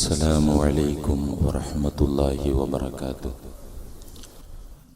السلام عليكم ورحمة الله وبركاته.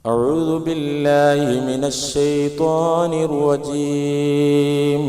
أعوذ بالله من الشيطان الرجيم.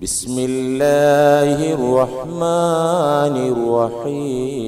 بسم الله الرحمن الرحيم.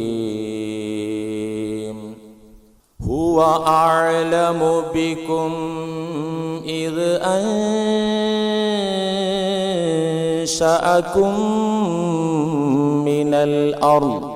هو أعلم بكم إذ أنشأكم من الأرض.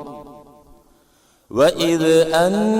وإذ أنتم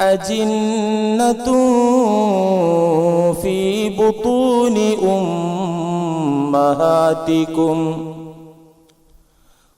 أجنة في بطون أمهاتكم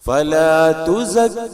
فلا تزكوا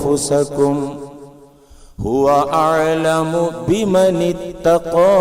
أنفسكم هو أعلم بمن اتقى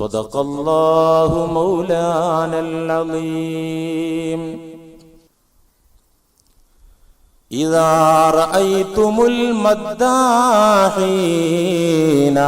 صدق الله مولانا العظيم إذا رأيتم المداحين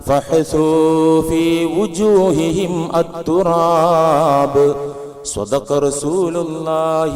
فحثوا في وجوههم التراب صدق رسول الله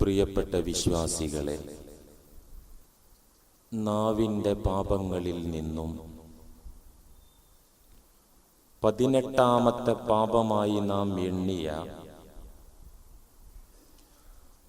പ്രിയപ്പെട്ട വിശ്വാസികളെ നാവിൻ്റെ പാപങ്ങളിൽ നിന്നും പതിനെട്ടാമത്തെ പാപമായി നാം എണ്ണിയ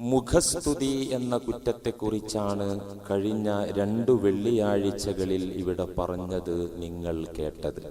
മുഖസ്തുതി എന്ന കുറ്റത്തെക്കുറിച്ചാണ് കഴിഞ്ഞ രണ്ടു വെള്ളിയാഴ്ചകളിൽ ഇവിടെ പറഞ്ഞത് നിങ്ങൾ കേട്ടത്.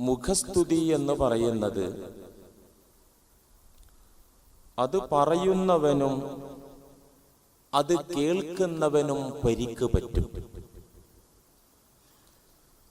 മുഖസ്തുതി എന്ന് പറയുന്നത് അത് പറയുന്നവനും അത് കേൾക്കുന്നവനും പരിക്ക് പറ്റും.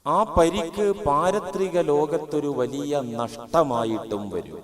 ആ പരിക്ക് പാരത്രിക ലോകത്തൊരു വലിയ നഷ്ടമായിട്ടും വരും.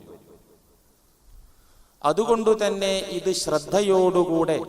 അതുകൊണ്ട് തന്നെ ഇത് ശ്രദ്ധയോടുകൂടെ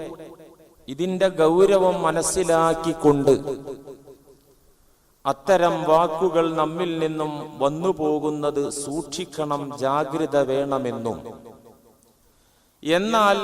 ഇതിന്റെ ഗൗരവം മനസ്സിലാക്കിക്കൊണ്ട് അത്തരം വാക്കുകൾ നമ്മിൽ നിന്നും വന്നു പോകുന്നത് സൂക്ഷിക്കണം ജാഗ്രത വേണമെന്നും. എന്നാൽ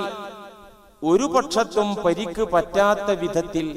ഒരു പക്ഷത്തും പരിക്ക് പറ്റാത്ത വിധത്തിൽ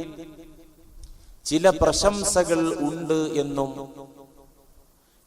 ചില പ്രശംസകൾ ഉണ്ട് എന്നും.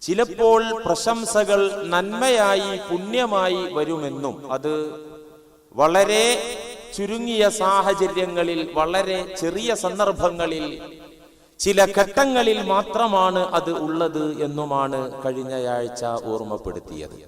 ചിലപ്പോൾ പ്രശംസകൾ നന്മയായി പുണ്യമായി വരുമെന്നും. അത് വളരെ ചുരുങ്ങിയ സാഹചര്യങ്ങളിൽ വളരെ ചെറിയ സന്ദർഭങ്ങളിൽ ചില ഘട്ടങ്ങളിൽ മാത്രമാണ് അത് ഉള്ളത് എന്നുമാണ് കഴിഞ്ഞയാഴ്ച ഓർമ്മപ്പെടുത്തിയത്.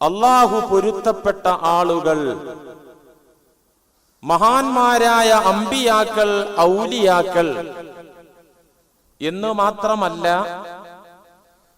അള്ളാഹു പൊരുത്തപ്പെട്ട ആളുകൾ മഹാന്മാരായ അമ്പിയാക്കൾ ഔലിയാക്കൾ എന്ന് മാത്രമല്ല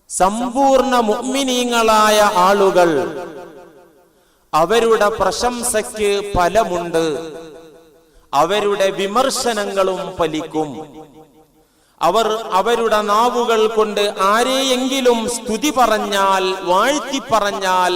സമ്പൂർണ മുഗ്മിനീങ്ങളായ ആളുകൾ അവരുടെ പ്രശംസയ്ക്ക് ഫലമുണ്ട്. അവരുടെ വിമർശനങ്ങളും ഫലിക്കും. അവർ അവരുടെ നാവുകൾ കൊണ്ട് ആരെയെങ്കിലും സ്തുതി പറഞ്ഞാൽ വാഴ്ത്തി പറഞ്ഞാൽ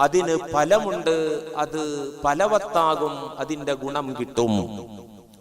അതിന് ഫലമുണ്ട് അത് ഫലവത്താകും അതിന്റെ ഗുണം കിട്ടും.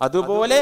അതുപോലെ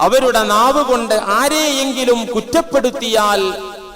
അവരുടെ നാവ് കൊണ്ട് ആരെയെങ്കിലും കുറ്റപ്പെടുത്തിയാൽ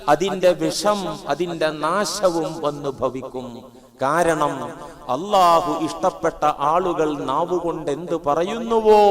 അതിന്റെ വിഷം അതിന്റെ നാശവും വന്നു ഭവിക്കും. കാരണം അള്ളാഹു ഇഷ്ടപ്പെട്ട ആളുകൾ നാവുകൊണ്ട് എന്ത് പറയുന്നുവോ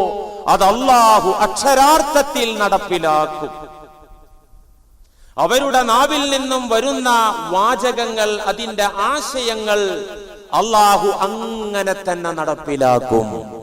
അത് അള്ളാഹു അക്ഷരാർത്ഥത്തിൽ നടപ്പിലാക്കും. അവരുടെ നാവിൽ നിന്നും വരുന്ന വാചകങ്ങൾ അതിന്റെ ആശയങ്ങൾ അള്ളാഹു അങ്ങനെ തന്നെ നടപ്പിലാക്കും.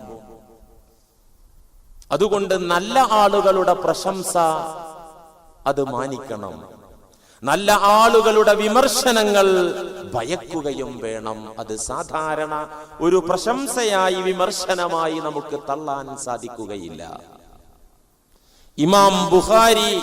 അതുകൊണ്ട് നല്ല ആളുകളുടെ പ്രശംസ അത് മാനിക്കണം. നല്ല ആളുകളുടെ വിമർശനങ്ങൾ ഭയക്കുകയും വേണം. അത് സാധാരണ ഒരു പ്രശംസയായി വിമർശനമായി നമുക്ക് തള്ളാൻ സാധിക്കുകയില്ല. ഇമാം ബുഹാരി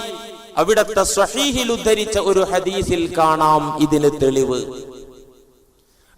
അവിടത്തെ സ്വഹീഹിൽ ഉദ്ധരിച്ച ഒരു ഹദീസിൽ കാണാം ഇതിന് തെളിവ്.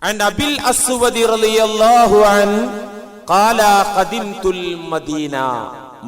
ആൻഡ് الأسود അസ്വദി റളിയല്ലാഹു അൻ ഖാല ഖദിംതുൽ മദീന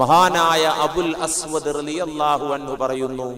മഹാനായ അബുൽ അസ്വദ് റളിയല്ലാഹു അൻഹു പറയുന്നു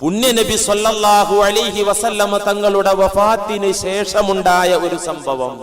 പുണ്യനബി സല്ലല്ലാഹു അലൈഹി വസല്ലമ തങ്ങളുടെ വഫാത്തിന് ശേഷമുണ്ടായ ഒരു സംഭവം.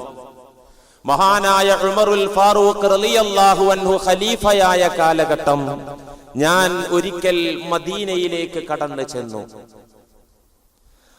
മഹാനായ ഉമറുൽ ഫാറൂഖ് റളിയല്ലാഹു അൻഹു ഖലീഫയായ കാലഘട്ടം ഞാൻ ഒരിക്കൽ മദീനയിലേക്ക് കടന്നു ചെന്നു.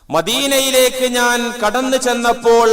മദീനയിലേക്ക് ഞാൻ കടന്നു ചെന്നപ്പോൾ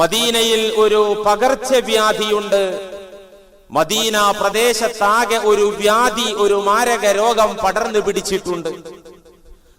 മദീനയിൽ ഒരു പകർച്ചവ്യാധിയുണ്ട്. മദീന പ്രദേശത്താകെ ഒരു വ്യാധി ഒരു മാരക രോഗം പടർന്നു പിടിച്ചിട്ടുണ്ട്.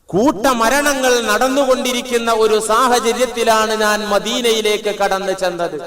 കൂട്ടമരണങ്ങൾ നടന്നുകൊണ്ടിരിക്കുന്ന ഒരു സാഹചര്യത്തിലാണ് ഞാൻ മദീനയിലേക്ക് കടന്നു ചെന്നത്.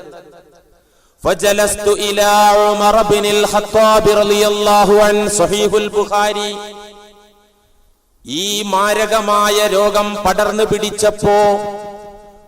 ഫജലസ്തു ഇലാ ഉമർ ബിൻ അൽ ഖത്താബ് റളിയല്ലാഹു അൻ സഹീഹുൽ ബുഖാരി ഈ മാരകമായ രോഗം പടർന്നു പിടിച്ചപ്പോ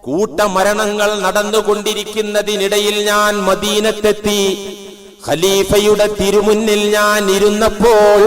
കൂട്ടമരണങ്ങൾ നടന്നുകൊണ്ടിരിക്കുന്നതിനിടയിൽ ഞാൻ മദീനത്തെത്തി. ഖലീഫയുടെ തിരുമുന്നിൽ ഞാൻ ഇരുന്നപ്പോൾ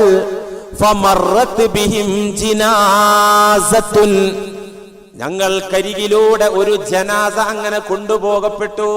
ഞങ്ങൾ കരികിലൂടെ ഒരു ജനാസ അങ്ങനെ കൊണ്ടുപോകപ്പെട്ടു.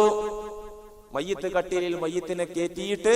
മയ്യത്ത് കട്ടിലിൽ മയ്യത്തിനെ കയറ്റിയിട്ട്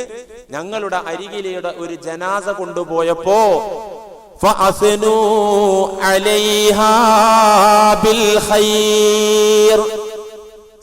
ഞങ്ങളുടെ അരികിലൂടെ ഒരു ജനാസ കൊണ്ടുപോയപ്പോ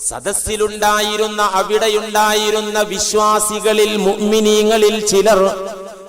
സദസ്സിലുണ്ടായിരുന്ന അവിടെയുണ്ടായിരുന്ന വിശ്വാസികളിൽ മുഗ്മിനീങ്ങളിൽ ചിലർ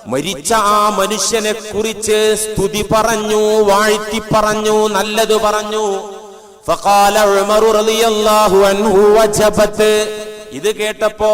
മരിച്ച ആ മനുഷ്യനെ കുറിച്ച് സ്തുതി പറഞ്ഞു വാഴ്ത്തി പറഞ്ഞു നല്ലത് പറഞ്ഞു. ഫഖാല ഉമർ റളിയല്ലാഹു അൻഹു വജബത്ത് ഇത് കേട്ടപ്പോ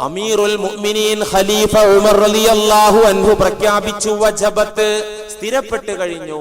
അമീറുൽ മുഅ്മിനീൻ ഖലീഫ ഉമർ റളിയല്ലാഹു അൻഹു പ്രഖ്യാപിച്ചു വജബത്ത് സ്ഥിരപ്പെട്ടു കഴിഞ്ഞു.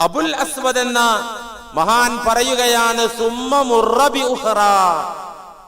അബുൽ അസ്വദ് എന്ന മഹാൻ പറയുകയാണ്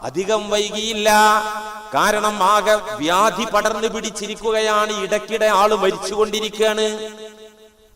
അധികം വൈകിയില്ല. കാരണം ആകെ വ്യാധി പടർന്നു പിടിച്ചിരിക്കുകയാണ്. ഇടയ്ക്കിടെ ആൾ മരിച്ചുകൊണ്ടിരിക്കുകയാണ്.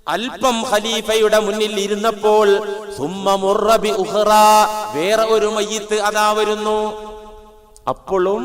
അല്പം ഖലീഫയുടെ മുന്നിൽ ഇരുന്നപ്പോൾ വേറെ ഒരു മയ്യത്ത് അതാ വരുന്നു. അപ്പോഴും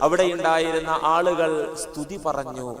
അവിടെ ഉണ്ടായിരുന്ന ആളുകൾ സ്തുതി പറഞ്ഞു.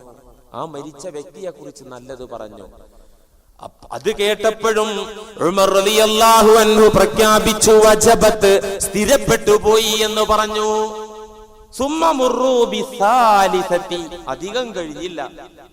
ആ മരിച്ച വ്യക്തിയെ കുറിച്ച് നല്ലത് പറഞ്ഞു. അത് കേട്ടപ്പോഴും പ്രഖ്യാപിച്ചു സ്ഥിരപ്പെട്ടു പോയി എന്ന് പറഞ്ഞു. അധികം കഴിഞ്ഞില്ല.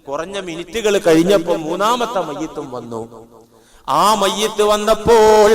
കുറഞ്ഞ മിനിറ്റുകൾ കഴിഞ്ഞപ്പോ മൂന്നാമത്തെ മയ്യത്തും വന്നു. ആ മയ്യത്ത് വന്നപ്പോൾ.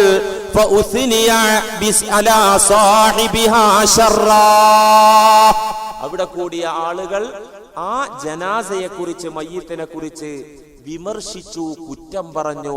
അവിടെ കൂടിയ ആളുകൾ ആ ജനാസയെ കുറിച്ച് മയ്യത്തിനെ കുറിച്ച് വിമർശിച്ചു കുറ്റം പറഞ്ഞു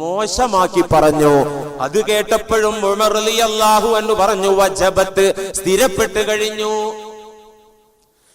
മോശമാക്കി പറഞ്ഞു. അത് കേട്ടപ്പോഴും പറഞ്ഞു വജബത്ത് സ്ഥിരപ്പെട്ട് കഴിഞ്ഞു.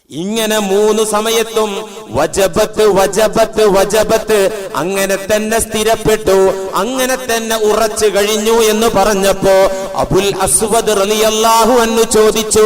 ഇങ്ങനെ മൂന്ന് സമയത്തും വജബത്ത് വജബത്ത് വജബത്ത് അങ്ങനെ തന്നെ സ്ഥിരപ്പെട്ടു അങ്ങനെ തന്നെ ഉറച്ചു കഴിഞ്ഞു എന്ന് പറഞ്ഞപ്പോ അബുൽ അസ്വദ് റളിയല്ലാഹു അൻഹു ചോദിച്ചു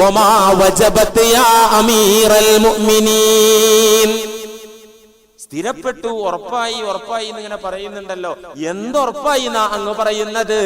വമാ വജബത്ത് യാ അമീറൽ മുഅ്മിനീൻ? സ്ഥിരപ്പെട്ടു ഉറപ്പായി ഉറപ്പായി എന്നിങ്ങനെ പറയുന്നുണ്ടല്ലോ. എന്തുറപ്പായി അങ്ങ് പറയുന്നത്?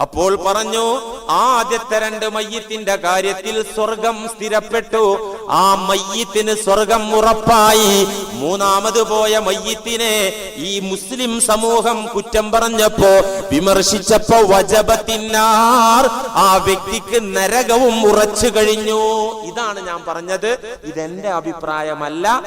അപ്പോൾ പറഞ്ഞു ആദ്യത്തെ രണ്ട് മയ്യത്തിന്റെ കാര്യത്തിൽ സ്വർഗം സ്ഥിരപ്പെട്ടു. ആ മയ്യത്തിന് സ്വർഗം ഉറപ്പായി. മൂന്നാമത് പോയ മയ്യത്തിനെ ഈ മുസ്ലിം സമൂഹം കുറ്റം പറഞ്ഞപ്പോ വിമർശിച്ചപ്പോ വജപത്തിനാർ ആ വ്യക്തിക്ക് നരകവും ഉറച്ചു കഴിഞ്ഞു. ഇതാണ് ഞാൻ പറഞ്ഞത്. ഇതെന്റെ അഭിപ്രായമല്ല.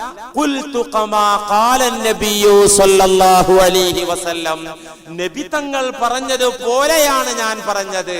നബി തങ്ങൾ പറഞ്ഞത് പോലെയാണ് ഞാൻ പറഞ്ഞത്.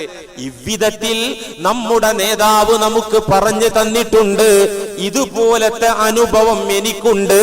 ഇവിധത്തിൽ നമ്മുടെ നേതാവ് നമുക്ക് പറഞ്ഞു തന്നിട്ടുണ്ട്. ഇതുപോലത്തെ അനുഭവം എനിക്കുണ്ട്.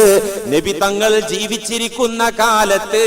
നബി തങ്ങൾ ജീവിച്ചിരിക്കുന്ന കാലത്ത്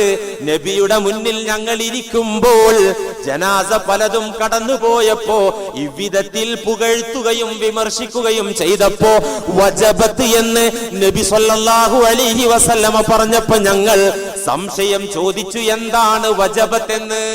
നബിയുടെ മുന്നിൽ ഞങ്ങൾ ഇരിക്കുമ്പോൾ ജനാസ പലതും കടന്നുപോയപ്പോ ഇവിധത്തിൽ പുകഴ്ത്തുകയും വിമർശിക്കുകയും ചെയ്തപ്പോ വജബത്ത് എന്ന് നബി സൊല്ലാഹു അലൈഹി വസല്ലമ പറഞ്ഞപ്പോ ഞങ്ങൾ സംശയം ചോദിച്ചു എന്താണ് വജബത്ത് എന്ന്?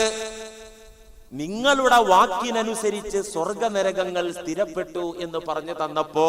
നിങ്ങളുടെ വാക്കിനനുസരിച്ച് സ്വർഗനരകങ്ങൾ സ്ഥിരപ്പെട്ടു എന്ന് പറഞ്ഞു തന്നപ്പോ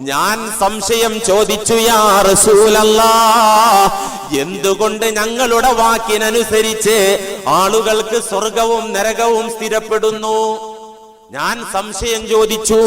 ഞാൻ സംശയം ചോദിച്ചു യാ എന്തുകൊണ്ട് ഞങ്ങളുടെ വാക്കിനനുസരിച്ച് ആളുകൾക്ക് സ്വർഗവും നരകവും സ്ഥിരപ്പെടുന്നു? ഞാൻ സംശയം ചോദിച്ചു.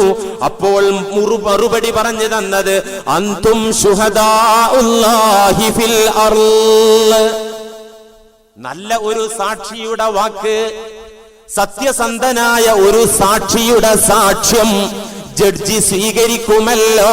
അപ്പോൾ മുറു മറുപടി പറഞ്ഞു തന്നത് അന്തും അർൾ. നല്ല ഒരു സാക്ഷിയുടെ വാക്ക് സത്യസന്ധനായ ഒരു സാക്ഷിയുടെ സാക്ഷ്യം ജഡ്ജി സ്വീകരിക്കുമല്ലോ.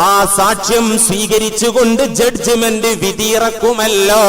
ആ സാക്ഷ്യം സ്വീകരിച്ചുകൊണ്ട് ജഡ്ജ്മെന്റ് വിധിയിറക്കുമല്ലോ.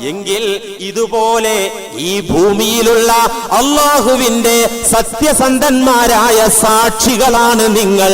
എങ്കിൽ ഇതുപോലെ ഈ ഭൂമിയിലുള്ള അള്ളാഹുവിന്റെ സത്യസന്ധന്മാരായ സാക്ഷികളാണ് നിങ്ങൾ.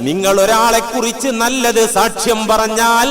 നിങ്ങൾ ഒരാളെ കുറിച്ച് നല്ലത് സാക്ഷ്യം പറഞ്ഞാൽ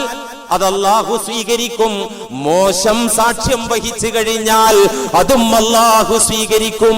അത് അല്ലാഹു സ്വീകരിക്കും. മോശം സാക്ഷ്യം വഹിച്ചു കഴിഞ്ഞാൽ അതും അല്ലാഹു സ്വീകരിക്കും.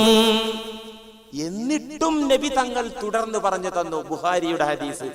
എന്നിട്ടും നബി തങ്ങൾ തുടർന്ന് പറഞ്ഞു തന്നു ബുഹാരിയുടെ ഹദീസ്.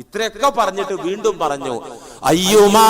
ഇത്രയൊക്കെ പറഞ്ഞിട്ട് വീണ്ടും പറഞ്ഞു അയ്യുമാ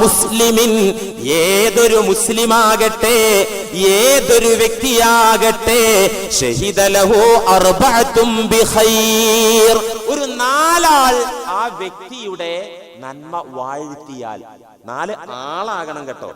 മുസ്ലിമിൻ ഏതൊരു മുസ്ലിമാകട്ടെ ഏതൊരു വ്യക്തിയാകട്ടെ ഷഹിദലഹോ അർബഅത്തും ബിഖൈർ. ഒരു നാലാൾ ആ വ്യക്തിയുടെ നന്മ വാഴ്ത്തിയാൽ. നാല് ആളാകണം കേട്ടോ.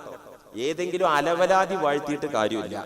ഏതെങ്കിലും അലവലാതി വാഴ്ത്തിയിട്ട് കാര്യമില്ല.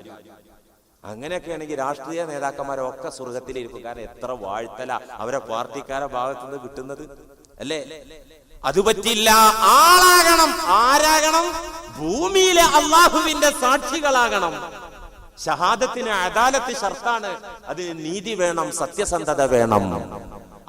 അങ്ങനെയൊക്കെ ആണെങ്കിൽ രാഷ്ട്രീയ നേതാക്കന്മാരൊക്കെ സ്വർഗത്തിലിരിക്കും. കാരണം എത്ര വാഴ്ത്തല അവരെ പാർട്ടിക്കാരെ ഭാഗത്തു നിന്ന് കിട്ടുന്നത്. അല്ലേ? അത് പറ്റില്ല. ആളാകണം. ആരാകണം? ഭൂമിയിലെ അള്ളാഹുവിന്റെ സാക്ഷികളാകണം. ഷഹാദത്തിന് അദാലത്ത് ഷർത്താണ്. അതിന് നീതി വേണം സത്യസന്ധത വേണം.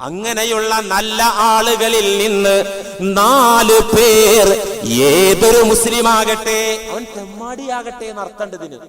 അങ്ങനെയുള്ള നല്ല ആളുകളിൽ നിന്ന് നാല് പേർ ഏതൊരു മുസ്ലിം ആകട്ടെ അവൻ തെമ്മാടിയാകട്ടെ എന്നർത്ഥണ്ടതിന്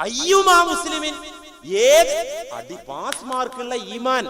അയ്യുമാ മുസ്ലിമിൻ. ഏത്? അടി പാസ് മാർക്കുള്ള ഈമാൻ.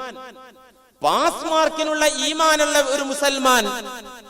പാസ് മാർക്കിനുള്ള ഈമാനുള്ള ഒരു മുസൽമാൻ.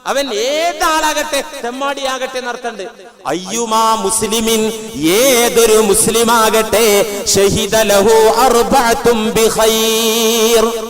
അവൻ ഏതാളാകട്ടെ? തെമ്മാടിയാകട്ടെ എന്നർത്ഥണ്ട് അയ്യുമാ മുസ്ലിമിൻ ഏതൊരു മുസ്ലിമാകട്ടെ? ഷഹിദ ലഹു അർബഅത്തും ബിഖൈർ.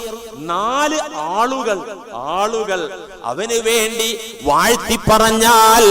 നാല് ആളുകൾ ആളുകൾ അവന് വേണ്ടി വാഴ്ത്തി പറഞ്ഞാൽ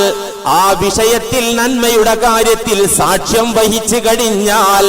ആ വിഷയത്തിൽ നന്മയുടെ കാര്യത്തിൽ സാക്ഷ്യം വഹിച്ചു കഴിഞ്ഞാൽ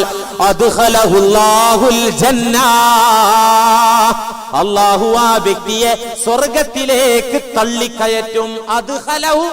അള്ളാഹു ആ വ്യക്തിയെ സ്വർഗത്തിലേക്ക് തള്ളിക്കയറ്റും അദ്ഖലഹു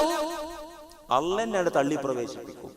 അള്ളെന്നാണ് തള്ളി പ്രവേശിപ്പിക്കും.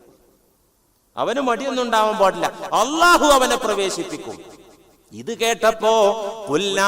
അവന് മടിയൊന്നും ഉണ്ടാവാൻ പാടില്ല. അള്ളാഹു അവനെ പ്രവേശിപ്പിക്കും. ഇത് കേട്ടപ്പോ പുല്ല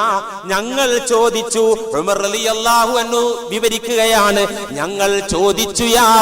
ഞങ്ങൾ ചോദിച്ചു ഉമർ റളിയല്ലാഹു അൻഹു വിവരിക്കുകയാണ്. ഞങ്ങൾ ചോദിച്ചു യാ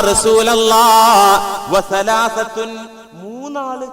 മൂന്നാൾ.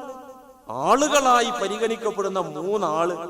ആളുകളായി പരിഗണിക്കപ്പെടുന്ന മൂന്നാൾ.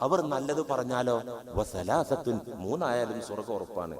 അവർ നല്ലത് പറഞ്ഞാലോ? വസലാസത്തുൻ മൂന്നായാലും സ്വർഗം ഉറപ്പാണ്.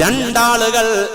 രണ്ടാളുകൾ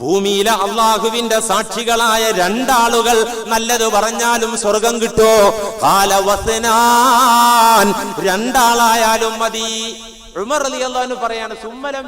ഭൂമിയിലെ അള്ളാഹുവിന്റെ സാക്ഷികളായ രണ്ടാളുകൾ നല്ലത് പറഞ്ഞാലും സ്വർഗം കിട്ടോ? രണ്ടാളായാലും മതി. ഉമർ അലി അള്ളഹാന് പറയാണ് സുമ്മലം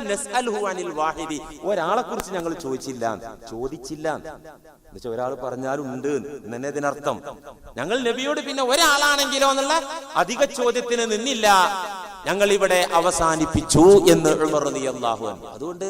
അനിൽ വാഹിദി. ഒരാളെ കുറിച്ച് ഞങ്ങൾ ചോദിച്ചില്ല. ചോദിച്ചില്ല. എന്നുവെച്ചാൽ ഒരാൾ പറഞ്ഞാലും ഉണ്ട് എന്നെ ഇതിനർത്ഥം. ഞങ്ങൾ നബിയോട് പിന്നെ ഒരാളാണെങ്കിലോ എന്നുള്ള അധിക ചോദ്യത്തിന് നിന്നില്ല. ഞങ്ങൾ ഇവിടെ അവസാനിപ്പിച്ചു എന്ന് ഉമർ അലി അള്ളാഹു അതുകൊണ്ട്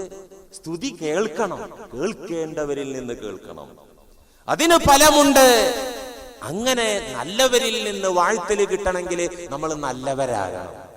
സ്തുതി കേൾക്കണം. കേൾക്കേണ്ടവരിൽ നിന്ന് കേൾക്കണം. അതിന് ഫലമുണ്ട്. അങ്ങനെ നല്ലവരിൽ നിന്ന് വാഴ്ത്തൽ കിട്ടണമെങ്കിൽ നമ്മൾ നല്ലവരാകണം.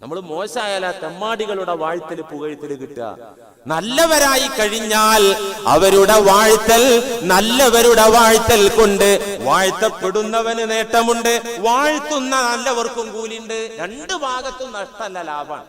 നമ്മൾ മോശമായാൽ ആ തെമ്മാടികളുടെ വാഴ്ത്തൽ പുകഴ്ത്തൽ കിട്ടുക. നല്ലവരായി കഴിഞ്ഞാൽ അവരുടെ വാഴ്ത്തൽ നല്ലവരുടെ വാഴ്ത്തൽ കൊണ്ട് വാഴ്ത്തപ്പെടുന്നവന് നേട്ടമുണ്ട്. വാഴ്ത്തുന്ന നല്ലവർക്കും കൂലിണ്ട് രണ്ട് ഭാഗത്തും നഷ്ടമല്ല ലാഭമാണ്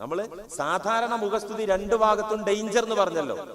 നമ്മൾ സാധാരണ മുഖസ്തുതി രണ്ട് ഭാഗത്തും ഡേഞ്ചർ എന്ന് പറഞ്ഞല്ലോ.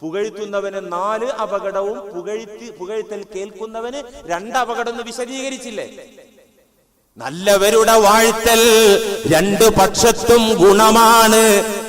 പുകഴ്ത്തുന്നവന് നാല് അപകടവും പുകഴ്ത്തി പുകഴ്ത്തൽ കേൾക്കുന്നവന് രണ്ട് അപകടം എന്ന് വിശദീകരിച്ചില്ലേ? നല്ലവരുടെ വാഴ്ത്തൽ രണ്ടു പക്ഷത്തും ഗുണമാണ്.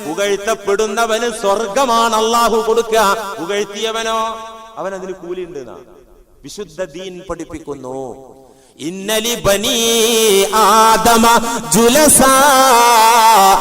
പുകഴ്ത്തപ്പെടുന്നവന് സ്വർഗമാണ് അള്ളാഹു കൊടുക്കുക പുകഴ്ത്തിയവനോ? അവൻ അതിന് കൂലിയുണ്ട്. വിശുദ്ധ ദീൻ പഠിപ്പിക്കുന്നു. ഇന്നലി ബനി ആദമ ജുലസ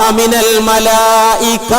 അമിനൽ മലായിക.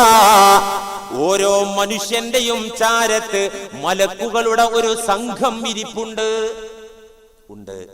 ഓരോ മനുഷ്യന്റെയും ചാരത്ത് മലക്കുകളുടെ ഒരു സംഘം ഇരിപ്പുണ്ട്. ഉണ്ട്.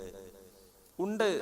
ഉണ്ട്.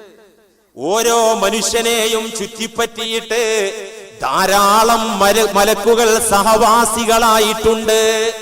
ഓരോ മനുഷ്യനെയും ചുറ്റിപ്പറ്റിയിട്ട് ധാരാളം മലക്കുകൾ സഹവാസികളായിട്ടുണ്ട്.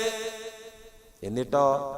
എന്നിട്ടോ?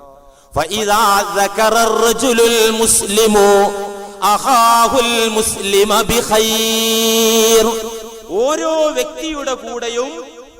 ഓരോ വ്യക്തിയുടെ കൂടെയും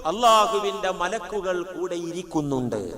അള്ളാഹുവിന്റെ മലക്കുകൾ കൂടെ ഇരിക്കുന്നുണ്ട്.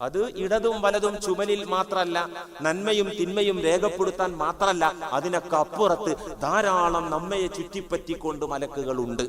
അത് ഇടതും വലതും ചുമലിൽ മാത്രല്ല നന്മയും തിന്മയും രേഖപ്പെടുത്താൻ മാത്രല്ല അതിനൊക്കെ അപ്പുറത്ത് ധാരാളം നമ്മയെ ചുറ്റിപ്പറ്റിക്കൊണ്ട് മലക്കുകളുണ്ട്.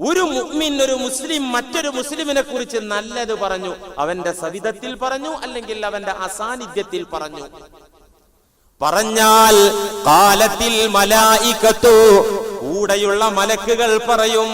ഒരു മുഅ്മിൻ ഒരു മുസ്ലിം മറ്റൊരു മുസ്ലിമിനെ കുറിച്ച് നല്ലത് പറഞ്ഞു. അവന്റെ സവിധത്തിൽ പറഞ്ഞു അല്ലെങ്കിൽ അവന്റെ അസാന്നിധ്യത്തിൽ പറഞ്ഞു. പറഞ്ഞാൽ കാലത്തിൽ മലായിക്കത്തു കൂടെയുള്ള മലക്കുകൾ പറയും.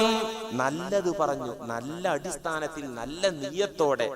നല്ലത് പറഞ്ഞു. നല്ല അടിസ്ഥാനത്തിൽ നല്ല നീയത്തോടെ.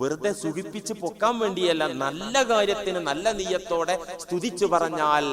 വെറുതെ സുഖിപ്പിച്ച് പൊക്കാൻ വേണ്ടിയല്ല നല്ല കാര്യത്തിന് നല്ല നീയത്തോടെ സ്തുതിച്ചു പറഞ്ഞാൽ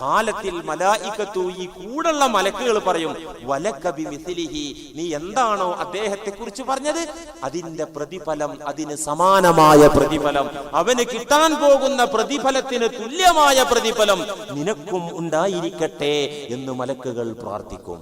കാലത്തിൽ മലായിക്കത്തു ഈ കൂടുള്ള മലക്കുകൾ പറയും വലക്കബി മിസിലിഹി നീ എന്താണോ അദ്ദേഹത്തെ കുറിച്ച് പറഞ്ഞത്? അതിന്റെ പ്രതിഫലം അതിന് സമാനമായ പ്രതിഫലം. അവന് കിട്ടാൻ പോകുന്ന പ്രതിഫലത്തിന് തുല്യമായ പ്രതിഫലം നിനക്കും ഉണ്ടായിരിക്കട്ടെ എന്ന് മലക്കുകൾ പ്രാർത്ഥിക്കും.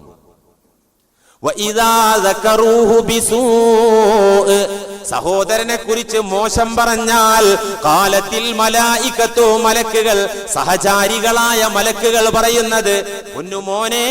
സഹോദരനെ കുറിച്ച് മോശം പറഞ്ഞാൽ കാലത്തിൽ മലായിക്കത്തോ മലക്കുകൾ സഹചാരികളായ മലക്കുകൾ പറയുന്നത് പൊന്നുമോനെ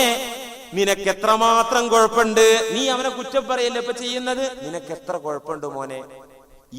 നിനക്ക് എത്രമാത്രം കുഴപ്പമുണ്ട് നീ അവനെ കുറ്റം പറയല്ലേ ഇപ്പൊ ചെയ്യുന്നത്? നിനക്ക് എത്ര കുഴപ്പമുണ്ട് മോനെ?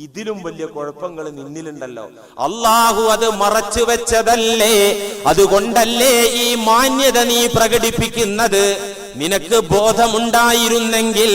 ഇതിലും വലിയ കുഴപ്പങ്ങൾ നിന്നിലുണ്ടല്ലോ. അള്ളാഹു അത് മറച്ചു വെച്ചതല്ലേ? അതുകൊണ്ടല്ലേ ഈ മാന്യത നീ പ്രകടിപ്പിക്കുന്നത്? നിനക്ക് ബോധമുണ്ടായിരുന്നെങ്കിൽ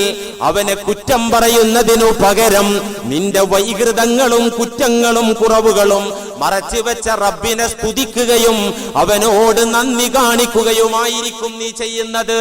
അവനെ കുറ്റം പറയുന്നതിനു പകരം നിന്റെ വൈകൃതങ്ങളും കുറ്റങ്ങളും കുറവുകളും മറച്ചു വെച്ച റബ്ബിനെ സ്തുതിക്കുകയും അവനോട് നന്ദി കാണിക്കുകയുമായിരിക്കും നീ ചെയ്യുന്നത്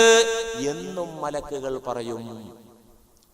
എന്നും മലക്കുകൾ പറയും.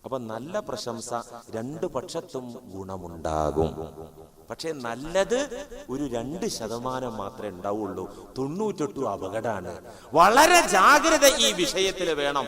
അപ്പൊ നല്ല പ്രശംസ രണ്ടു പക്ഷത്തും ഗുണമുണ്ടാകും. പക്ഷെ നല്ലത് ഒരു രണ്ട് ശതമാനം മാത്രമേ ഉണ്ടാവുള്ളൂ. തൊണ്ണൂറ്റെട്ടു അപകടമാണ് വളരെ ജാഗ്രത ഈ വിഷയത്തിൽ വേണം.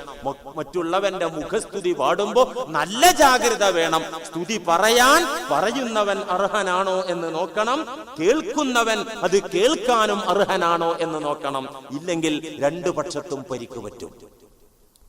മറ്റുള്ളവന്റെ മുഖസ്തുതി പാടുമ്പോ നല്ല ജാഗ്രത വേണം. സ്തുതി പറയാൻ പറയുന്നവൻ അർഹനാണോ എന്ന് നോക്കണം. കേൾക്കുന്നവൻ അത് കേൾക്കാനും അർഹനാണോ എന്ന് നോക്കണം. ഇല്ലെങ്കിൽ രണ്ടു പക്ഷത്തും പരിക്ക് പറ്റും.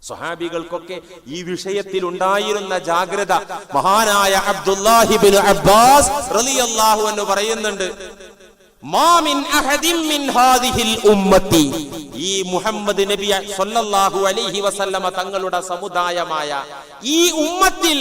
സ്വഹാബികൾക്കൊക്കെ ഈ വിഷയത്തിൽ ഉണ്ടായിരുന്ന ജാഗ്രത മഹാനായ അബ്ദുല്ലാഹിബിൻ അബ്ബാസ് റളിയല്ലാഹു എന്ന് പറയുന്നുണ്ട്. ഈ മുഹമ്മദ് നബി സല്ലല്ലാഹു അലൈഹി വസല്ലമ തങ്ങളുടെ സമുദായമായ ഈ ഉമ്മത്തിൽ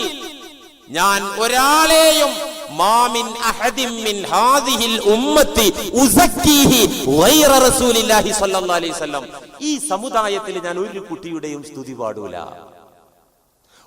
ഞാൻ ഒരാളെയും മാമിൻ അഹദിൻ മിൻ ഹാദിഹിൽ ഉമ്മത്തി ഉസക്കീഹി ഗൈറ റസൂലില്ലാഹി സ്വല്ലല്ലാഹു അലൈഹി വസല്ലം. ഈ സമുദായത്തിൽ ഞാൻ ഒരു കുട്ടിയുടെയും സ്തുതി പാടൂല.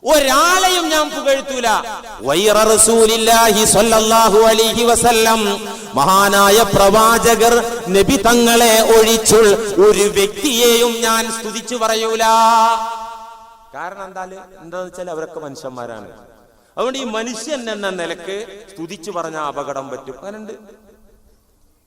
ഒരാളെയും ഞാൻ പുകഴ്ത്തൂല. വൈറ റസൂലില്ലാഹി സ്വല്ലല്ലാഹു അലൈഹി വസല്ലം. മഹാനായ പ്രവാചകർ നബി തങ്ങളെ ഒഴിച്ചുൾ ഒരു വ്യക്തിയെയും ഞാൻ സ്തുതിച്ചു പറയൂല. കാരണം എന്താ എന്താന്ന് വെച്ചാൽ അവരൊക്കെ മനുഷ്യന്മാരാണ്. അതുകൊണ്ട് ഈ മനുഷ്യൻ എന്ന നിലയ്ക്ക് സ്തുതിച്ചു പറഞ്ഞ അപകടം പറ്റും. അങ്ങനുണ്ട്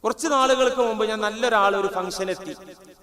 കുറച്ച് നാളുകൾക്ക് മുമ്പ് ഞാൻ നല്ലൊരാൾ ഒരു ഫംഗ്ഷൻ എത്തി.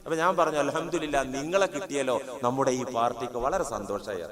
അപ്പൊ ഞാൻ പറഞ്ഞു അലഹമില്ല നിങ്ങളെ കിട്ടിയല്ലോ നമ്മുടെ ഈ പാർട്ടിക്ക്. വളരെ സന്തോഷമായി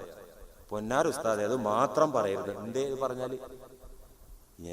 പൊന്നാർ ഉസ്താദ് അത് മാത്രം പറയരുത്. എന്തേ പറഞ്ഞാൽ?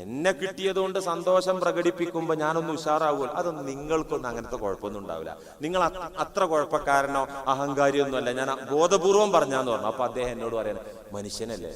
എന്നെ കിട്ടിയതുകൊണ്ട് സന്തോഷം പ്രകടിപ്പിക്കുമ്പോ ഞാനൊന്നും ഉഷാറാവുമല്ലോ അതൊന്നും നിങ്ങൾക്കൊന്നും അങ്ങനത്തെ കുഴപ്പമൊന്നും ഉണ്ടാവില്ല. നിങ്ങൾ അത്ര കുഴപ്പക്കാരനോ അഹങ്കാരിയൊന്നുമല്ല. ഞാൻ ബോധപൂർവം പറഞ്ഞാന്ന് പറഞ്ഞു. അപ്പൊ അദ്ദേഹം എന്നോട് പറയാൻ മനുഷ്യനല്ലേ?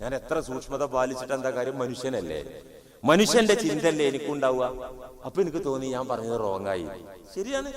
ഞാൻ എത്ര സൂക്ഷ്മത പാലിച്ചിട്ട് എന്താ കാര്യം? മനുഷ്യനല്ലേ. മനുഷ്യന്റെ ചിന്തല്ലേ എനിക്കുണ്ടാവുക? അപ്പൊ എനിക്ക് തോന്നി ഞാൻ പറഞ്ഞത് റോങ് ആയി. ശരിയാണ്?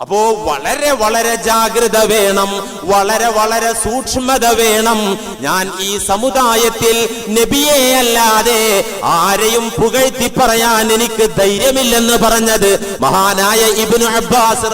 അപ്പോ വളരെ വളരെ ജാഗ്രത വേണം. വളരെ വളരെ സൂക്ഷ്മത വേണം. ഞാൻ ഈ സമുദായത്തിൽ നബിയെ അല്ലാതെ ആരെയും പുകഴ്ത്തി പറയാൻ എനിക്ക് ധൈര്യമില്ലെന്ന് പറഞ്ഞത് മഹാനായ ഇബ്നു അബ്ബാസ്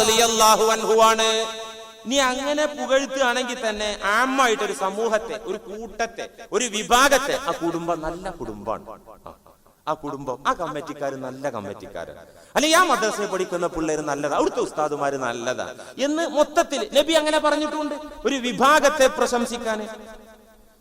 അൻഹു ആണ്. നീ അങ്ങനെ പുകഴ്ത്തുകയാണെങ്കിൽ തന്നെ ആമായിട്ട് ഒരു സമൂഹത്തെ ഒരു കൂട്ടത്തെ ഒരു വിഭാഗത്തെ ആ കുടുംബം നല്ല കുടുംബമാണ്. ആ. കുടുംബം ആ കമ്മിറ്റിക്കാർ നല്ല കമ്മിറ്റിക്കാർ അല്ലെങ്കിൽ ആ മദ്രസയിൽ പഠിക്കുന്ന പിള്ളേർ നല്ലതാ അവിടുത്തെ ഉസ്താദുമാര് നല്ലതാ എന്ന് മൊത്തത്തിൽ നബി അങ്ങനെ പറഞ്ഞിട്ടുണ്ട്. ഒരു വിഭാഗത്തെ പ്രശംസിക്കാന്.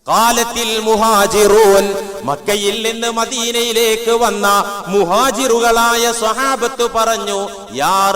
കാലത്തിൽ മുഹാജിറൂൻ മക്കയിൽ നിന്ന് മദീനയിലേക്ക് വന്ന മുഹാജിറുകളായ സ്വഹാബത്ത് പറഞ്ഞു യാ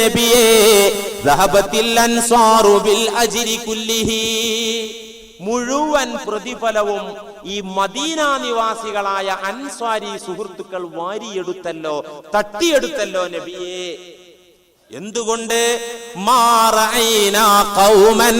നബിയേ അൻസാറു ബിൽ അജ്രി കുല്ലിഹി. മുഴുവൻ പ്രതിഫലവും ഈ മദീന നിവാസികളായ അൻസ്വാരി സുഹൃത്തുക്കൾ വാരിയെടുത്തല്ലോ തട്ടിയെടുത്തല്ലോ നബിയേ. എന്തുകൊണ്ട്? മാറൈന ലികസീർ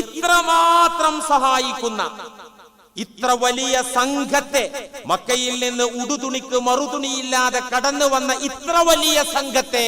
ഇത്രമാത്രം സഹായിക്കുന്ന ഇത്ര വലിയ സംഘത്തെ മക്കയിൽ നിന്ന് ഉടുതുണിക്ക് മറുതുണിയില്ലാതെ കടന്നു വന്ന ഇത്ര വലിയ സംഘത്തെ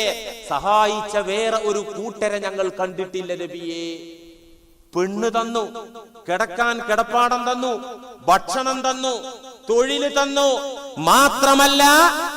സഹായിച്ച വേറെ ഒരു കൂട്ടരെ ഞങ്ങൾ കണ്ടിട്ടില്ല രവിയെ പെണ്ണ് തന്നു കിടക്കാൻ കിടപ്പാടം തന്നു ഭക്ഷണം തന്നു തൊഴിൽ തന്നു. മാത്രമല്ല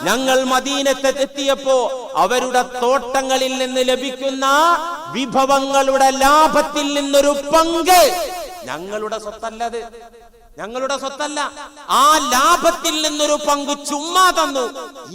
ഞങ്ങൾ മദീനത്തെ എത്തിയപ്പോ അവരുടെ തോട്ടങ്ങളിൽ നിന്ന് ലഭിക്കുന്ന വിഭവങ്ങളുടെ ലാഭത്തിൽ നിന്നൊരു പങ്ക് ഞങ്ങളുടെ സ്വത്തല്ലത്. ഞങ്ങളുടെ സ്വത്തല്ല. ആ ലാഭത്തിൽ നിന്നൊരു പങ്ക് ചുമ്മാ തന്നു.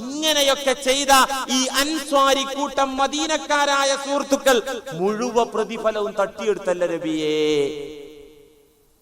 ഇങ്ങനെയൊക്കെ ചെയ്ത ഈ അൻസ്വാരി കൂട്ടം മദീനക്കാരായ സുഹൃത്തുക്കൾ മുഴുവ പ്രതിഫലവും തട്ടിയെടുത്തല്ല രബിയേ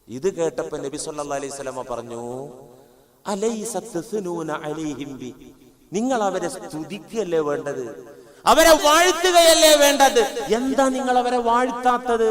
ഇത് കേട്ടപ്പോ നബി സല്ലാ അലൈഹി സ്വലമ പറഞ്ഞു നിങ്ങൾ അവരെ സ്തുതിക്കുകയല്ലേ വേണ്ടത്? അവരെ വാഴ്ത്തുകയല്ലേ വേണ്ടത്? എന്താ നിങ്ങൾ അവരെ വാഴ്ത്താത്തത്.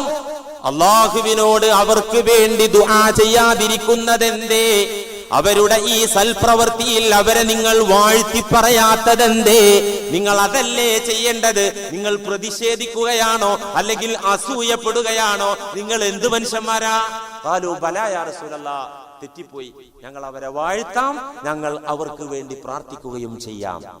അള്ളാഹുവിനോട് അവർക്ക് വേണ്ടി ദുആ ചെയ്യാതിരിക്കുന്നതെന്തേ? അവരുടെ ഈ സൽപ്രവൃത്തിയിൽ അവരെ നിങ്ങൾ വാഴ്ത്തി പറയാത്തതെന്തേ? നിങ്ങൾ അതല്ലേ ചെയ്യേണ്ടത്? നിങ്ങൾ പ്രതിഷേധിക്കുകയാണോ? അല്ലെങ്കിൽ അസൂയപ്പെടുകയാണോ? നിങ്ങൾ എന്ത് മനുഷ്യന്മാരാ? കാലു ബലായ റസൂലല്ലാ. തെറ്റിപ്പോയി. ഞങ്ങൾ അവരെ വാഴ്ത്താം. ഞങ്ങൾ അവർക്ക് വേണ്ടി പ്രാർത്ഥിക്കുകയും ചെയ്യാം.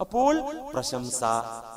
അപ്പോൾ പ്രശംസ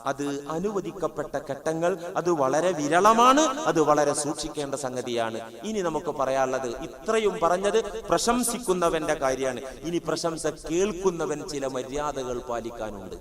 അത് അനുവദിക്കപ്പെട്ട ഘട്ടങ്ങൾ അത് വളരെ വിരളമാണ് അത് വളരെ സൂക്ഷിക്കേണ്ട സംഗതിയാണ്. ഇനി നമുക്ക് പറയാനുള്ളത് ഇത്രയും പറഞ്ഞത് പ്രശംസിക്കുന്നവന്റെ കാര്യമാണ്. ഇനി പ്രശംസ കേൾക്കുന്നവൻ ചില മര്യാദകൾ പാലിക്കാനുണ്ട്.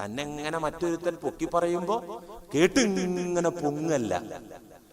തന്നെങ്ങനെ മറ്റൊരുത്തൻ പൊക്കി പറയുമ്പോ കേട്ട് ഇങ്ങനെ പൊങ്ങല്ല.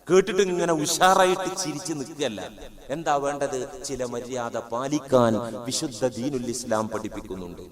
കേട്ടിട്ട് ഇങ്ങനെ ഉഷാറായിട്ട് ചിരിച്ചു നിൽക്കല്ല എന്താ വേണ്ടത് ചില മര്യാദ പാലിക്കാൻ വിശുദ്ധ ദീനുൽ ഇസ്ലാം പഠിപ്പിക്കുന്നുണ്ട്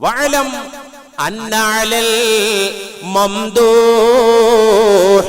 واعلم أن على الممدوح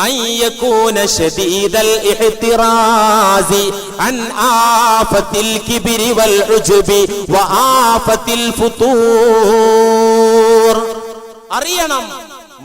أن يكون شديد الاحتراز عن آفة الكبر والعجب وآفة الفتور അറിയണം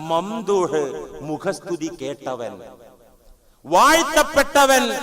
മംദൂഹ് മുഖസ്തുതി കേട്ടവൻ. വാഴ്ത്തപ്പെട്ടവൻ.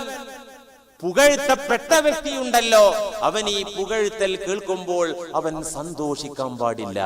പുകഴ്ത്തപ്പെട്ട വ്യക്തിയുണ്ടല്ലോ. അവൻ ഈ പുകഴ്ത്തൽ കേൾക്കുമ്പോൾ അവൻ സന്തോഷിക്കാൻ പാടില്ല.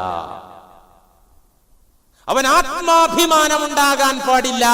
അവൻ ആത്മാഭിമാനമുണ്ടാകാൻ പാടില്ല.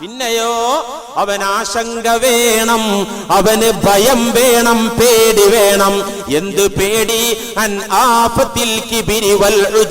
പിന്നെയോ അവൻ ആശങ്ക വേണം അവന് ഭയം വേണം പേടി വേണം. എന്ത് പേടി? അൻ ആഫത്തിൽ കിബിരി വൽ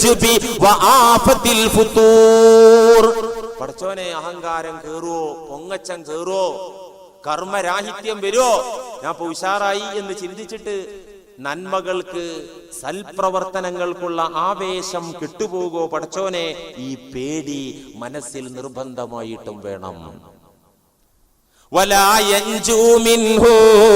വ ആഫത്തിൽ പടച്ചോനെ അഹങ്കാരം കേറുവോ? പൊങ്ങച്ചൻ കേറുവോ? കർമ്മരാഹിത്യം വരുമോ ഞാൻ ഉഷാറായി എന്ന് ചിന്തിച്ചിട്ട് നന്മകൾക്ക് സൽപ്രവർത്തനങ്ങൾക്കുള്ള ആവേശം കിട്ടുപോകോ പടച്ചോനെ ഈ പേടി മനസ്സിൽ നിർബന്ധമായിട്ടും വേണം.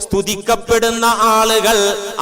സ്തുതിക്കപ്പെടുന്ന ആളുകൾ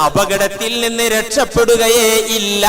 അപകടത്തിൽ നിന്ന് രക്ഷപ്പെടുകയേ ഇല്ല.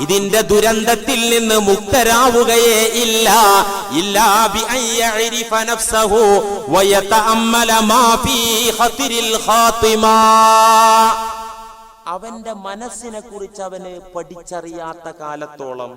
ഇതിന്റെ ദുരന്തത്തിൽ നിന്ന് മുക്തരാവുകയേ ഇല്ല. അവന്റെ മനസ്സിനെ കുറിച്ച് അവന് പഠിച്ചറിയാത്ത കാലത്തോളം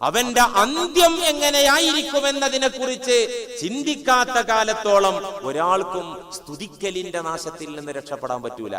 അവന്റെ അന്ത്യം എങ്ങനെയായിരിക്കുമെന്നതിനെ കുറിച്ച് ചിന്തിക്കാത്ത കാലത്തോളം ഒരാൾക്കും സ്തുതിക്കലിന്റെ നാശത്തിൽ നിന്ന് രക്ഷപ്പെടാൻ പറ്റൂല.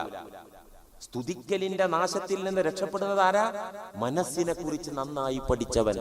സ്തുതിക്കലിന്റെ നാശത്തിൽ നിന്ന് രക്ഷപ്പെടുന്നത് ആരാ? മനസ്സിനെ കുറിച്ച് നന്നായി പഠിച്ചവൻ.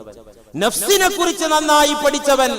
നഫ്സിനെ കുറിച്ച് നന്നായി പഠിച്ചവൻ.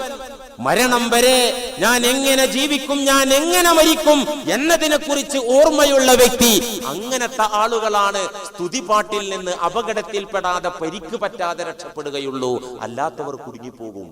മരണം വരെ ഞാൻ എങ്ങനെ ജീവിക്കും ഞാൻ എങ്ങനെ മരിക്കും എന്നതിനെ കുറിച്ച് ഓർമ്മയുള്ള വ്യക്തി അങ്ങനത്തെ ആളുകളാണ് സ്തുതിപാട്ടിൽ നിന്ന് അപകടത്തിൽപ്പെടാതെ പരിക്ക് പറ്റാതെ രക്ഷപ്പെടുകയുള്ളൂ. അല്ലാത്തവർ കുടുങ്ങിപ്പോകും.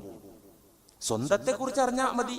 സ്വന്തത്തെ കുറിച്ച് അറിഞ്ഞാൽ മതി.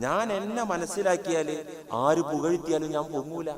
ഞാൻ എന്നെ മനസ്സിലാക്കിയാൽ ആര് പുകഴ്ത്തിയാലും ഞാൻ പൊങ്ങൂല.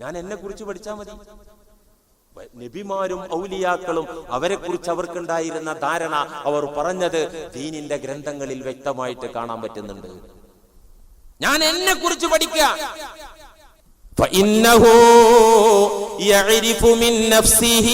ഞാൻ എന്നെ കുറിച്ച് പഠിച്ചാൽ മതി നബിമാരും ഔലിയാക്കളും അവരെ കുറിച്ച് അവർക്കുണ്ടായിരുന്ന ധാരണ അവർ പറഞ്ഞത് ദീനിന്റെ ഗ്രന്ഥങ്ങളിൽ വ്യക്തമായിട്ട് കാണാൻ പറ്റുന്നുണ്ട് ഞാൻ എന്നെ കുറിച്ച് പഠിക്കുക فإنه يعرف من نفسه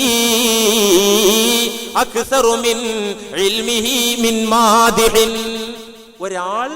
أكثر من علمه من مادح ഒരാൾ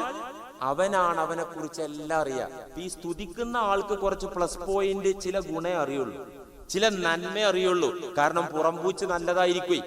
അവനാണ് അവനെ കുറിച്ച് എല്ലാം അറിയാം. ഈ സ്തുതിക്കുന്ന ആൾക്ക് കുറച്ച് പ്ലസ് പോയിന്റ് ചില ഗുണേ അറിയുള്ളൂ. ചില നന്മ അറിയുള്ളൂ. കാരണം പുറംപൂച്ച് നല്ലതായിരിക്കും.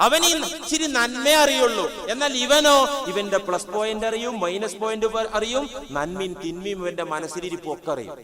അവൻ ഇച്ചിരി നന്മ അറിയുള്ളൂ. എന്നാൽ ഇവനോ ഇവന്റെ പ്ലസ് പോയിന്റ് അറിയും മൈനസ് പോയിന്റ് അറിയും നന്മയും തിന്മയും ഇവന്റെ മനസ്സിലിരിപ്പ് ഒക്കെ അറിയും.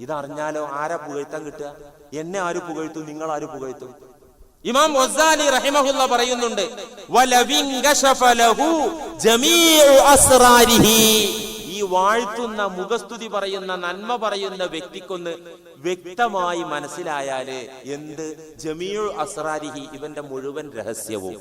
ഇതറിഞ്ഞാലോ ആരാ പുകഴ്ത്താൻ കിട്ടുക? എന്നെ ആര് പുകഴ്ത്തും? നിങ്ങൾ ആര് പുകഴ്ത്തും? ഇമാം വസാലി റഹിമഹുല്ല പറയുന്നുണ്ട് ഈ വാഴ്ത്തുന്ന മുഖസ്തുതി പറയുന്ന നന്മ പറയുന്ന വ്യക്തിക്കൊന്ന് വ്യക്തമായി മനസ്സിലായാൽ എന്ത്? ജമീഉ അസ്രാരിഹി ഇവന്റെ മുഴുവൻ രഹസ്യവും.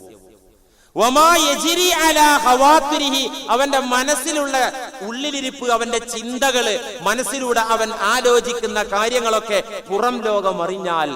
അവന്റെ മനസ്സിലുള്ള ഉള്ളിലിരിപ്പ് അവന്റെ ചിന്തകൾ മനസ്സിലൂടെ അവൻ ആലോചിക്കുന്ന കാര്യങ്ങളൊക്കെ പുറം ലോകം അറിഞ്ഞാൽ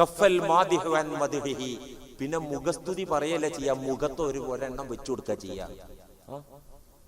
കഫൽ മദിഹി പിന്നെ മുഖസ്തുതി പറയല്ല ചെയ്യാ? മുഖത്ത് ഒരു ഒരെണ്ണം വെച്ചു കൊടുക്കുക ചെയ്യാ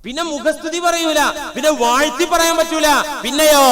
പിന്നെ മുഖസ്തുതി പറയൂല. പിന്നെ വാഴ്ത്തി പറയാൻ പറ്റൂല. പിന്നെയോ?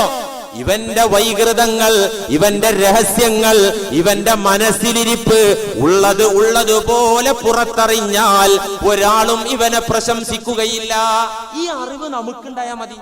ഇവന്റെ വൈകൃതങ്ങൾ ഇവന്റെ രഹസ്യങ്ങൾ ഇവന്റെ മനസ്സിലിരിപ്പ് ഉള്ളത് ഉള്ളതുപോലെ പുറത്തറിഞ്ഞാൽ ഒരാളും ഇവനെ പ്രശംസിക്കുകയില്ല. ഈ അറിവ് നമുക്കുണ്ടായാ മതി.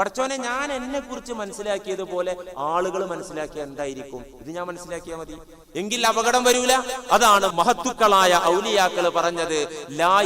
പടച്ചോനെ ഞാൻ എന്നെ കുറിച്ച് മനസ്സിലാക്കിയതുപോലെ ആളുകൾ മനസ്സിലാക്കിയ എന്തായിരിക്കും? ഇത് ഞാൻ മനസ്സിലാക്കിയാൽ മതി. എങ്കിൽ അപകടം വരൂല. അതാണ് മഹത്തുക്കളായ ഔലിയാക്കൾ പറഞ്ഞത് ലാ